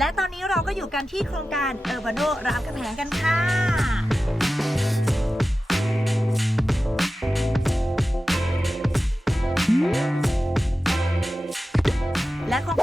และตอนนี้เราก็อยู่กันที่โครงการเออร์บาโนรามคำแหงกันค่ะ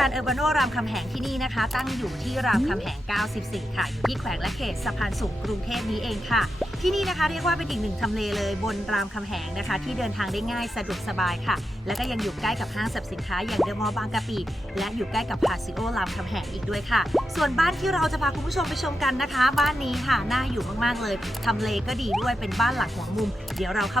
ารเออร์บาโนรามคำแหงที่นี่นะคะ ตั้งอยู่ที่รามคำแหง 94 ค่ะ อยู่ที่แขวงและเขตสะพานสูงกรุงเทพนี้เองค่ะ ที่นี่นะคะเรียกว่าเป็นอีกหนึ่งทำเลเลยบนรามคำแหงนะคะ ที่เดินทางได้ง่ายสะดวกสบายค่ะ และก็ยังอยู่ใกล้กับห้างสรรพสินค้าอย่างเดอะมอลล์บางกะปิและอยู่ใกล้กับพาซิโอรามคำแหงอีกด้วยค่ะ ส่วนบ้านที่เราจะพาคุณผู้ชมไปชมกันนะคะ บ้านนี้ค่ะน่าอยู่มากๆเลยทำเลก็ดีด้วยเป็นบ้านหลังหัวมุม เดี๋ยวเราเข้า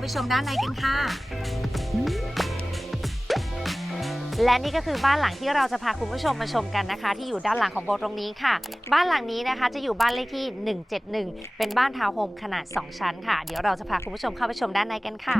ไปชมด้านในกันค่ะ และนี่ก็คือบ้านหลังที่เราจะพาคุณผู้ชมมาชมกันนะคะ ที่อยู่ด้านหลังของโบตรงนี้ค่ะ บ้านหลังนี้นะคะจะอยู่บ้านเลขที่ 171 เป็นบ้านทาวน์โฮมขนาด 2 ชั้นค่ะ เดี๋ยวเราจะพาคุณผู้ชมเข้าไปชมด้านในกันค่ะ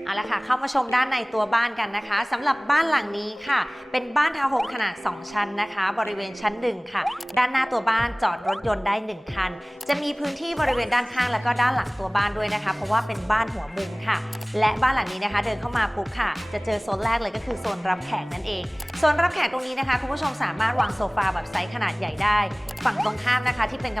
เอาละค่ะเข้ามาชมด้านในตัวบ้านกันนะคะสำหรับบ้านหลังนี้ค่ะ เป็นบ้านทาวน์โฮมขนาด 2 ชั้นนะคะ บริเวณชั้น 1 ค่ะ ด้านหน้าตัวบ้านจอดรถยนต์ได้ 1 คัน จะมีพื้นที่บริเวณด้านข้าง แล้วก็ด้านหลังตัวบ้านด้วยนะคะ เพราะว่าเป็นบ้านหัวมุมค่ะ และบ้านหลังนี้นะคะ เดินเข้ามาปุ๊บค่ะ จะเจอโซนแรกเลยก็คือโซนรับแขกนั่นเองโซนรับแขกตรงนี้นะคะคุณผู้ชมสามารถวางโซฟาแบบไซส์ขนาดใหญ่ได้ ฝั่งตรงข้ามนะคะ ที่เป็นก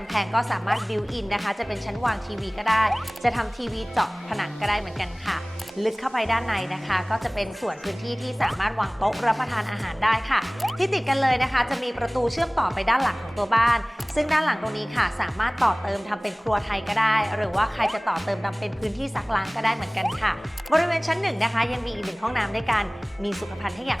ำแพงก็สามารถบิวอินนะคะ จะเป็นชั้นวางทีวีก็ได้ จะทำทีวีเจาะผนังก็ได้เหมือนกันค่ะ ลึกเข้าไปด้านในนะคะ ก็จะเป็นส่วนพื้นที่ที่สามารถวางโต๊ะรับประทานอาหารได้ค่ะ ที่ติดกันเลยนะคะ จะมีประตูเชื่อมต่อไปด้านหลังของตัวบ้าน ซึ่งด้านหลังตรงนี้ค่ะ สามารถต่อเติมทำเป็นครัวไทยก็ได้ หรือว่าใครจะต่อเติมทำเป็นพื้นที่ซักล้างก็ได้เหมือนกันค่ะ บริเวณชั้นหนึ่งนะคะ ยังมีอีกหนึ่งห้องน้ำด้วยกัน มีสุขภัณฑ์ให้อย่าง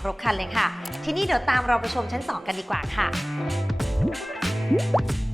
ครบครันเลยค่ะ ทีนี้เดี๋ยวตามเราไปชมชั้น 2 กันดีกว่าค่ะขึ้นมา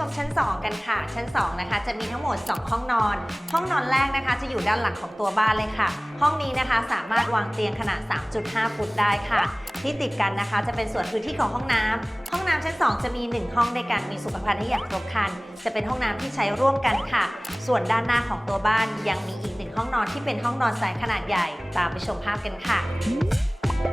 ชมชั้น 2 กันค่ะ ชั้น 2 นะคะ จะมีทั้งหมด 2 ห้องนอน ห้องนอนแรกนะคะ จะอยู่ด้านหลังของตัวบ้านเลยค่ะ ห้องนี้นะคะสามารถวางเตียงขนาด 3.5 ฟุตได้ค่ะ ที่ติดกันนะคะ จะเป็นส่วนพื้นที่ของห้องน้ำห้องน้ำชั้น 2 จะมี 1 ห้องด้วยกันมีสุขภัณฑ์ให้อย่างครบครัน จะเป็นห้องน้ำที่ใช้ร่วมกันค่ะ ส่วนด้านหน้าของตัวบ้านยังมีอีกหนึ่งห้องนอนที่เป็นห้องนอนสายขนาดใหญ่ ตามไปชมภาพกันค่ะ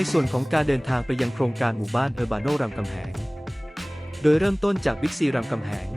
ในส่วนของการเดินทางไปยังโครงการหมู่บ้านเออร์บาโนรามคำแหง โดยเริ่มต้นจากบิ๊กซีรามคำแหง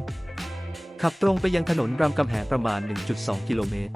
ขับตรงไปยังถนนรามคำแหงประมาณ 1.2 กิโลเมตร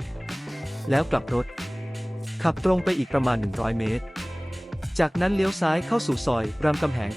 แล้วกลับรถ ขับตรงไปอีกประมาณ 100 เมตร จากนั้นเลี้ยวซ้ายเข้าสู่ซอยรามคำแหง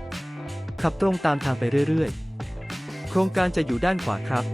94 ขับตรงตามทางไปเรื่อยๆ โครงการจะอยู่ด้านขวาครับ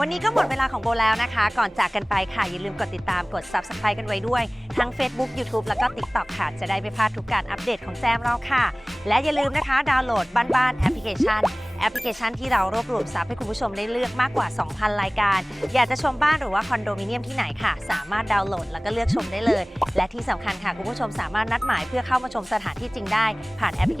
วันนี้ก็หมดเวลาของโบแล้วนะคะ ก่อนจากกันไปค่ะ อย่าลืมกดติดตามกด Subscribe กันไว้ด้วย ทั้ง Facebook YouTube แล้วก็ TikTok ค่ะ จะได้ไม่พลาดทุกการอัปเดตของแจมเราค่ะ และอย่าลืมนะคะ ดาวน์โหลดบ้านบ้านแอปพลิเคชัน แอปพลิเคชันที่เรารวบรวมทรัพย์ให้คุณผู้ชมได้เลือกมากกว่า 2,000 รายการ อยากจะชมบ้านหรือว่าคอนโดมิเนียมที่ไหนค่ะ สามารถดาวน์โหลดแล้วก็เลือกชมได้เลย และที่สำคัญค่ะ คุณผู้ชมสามารถนัดหมายเพื่อเข้ามาชมสถานที่จริงได้ ผ่านแอปพลิเ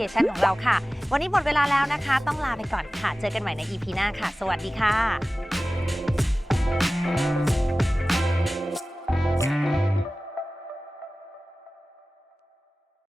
คชันของเราค่ะ วันนี้หมดเวลาแล้วนะคะ ต้องลาไปก่อนค่ะ เจอกันใหม่ใน EP หน้าค่ะ สวัสดีค่ะ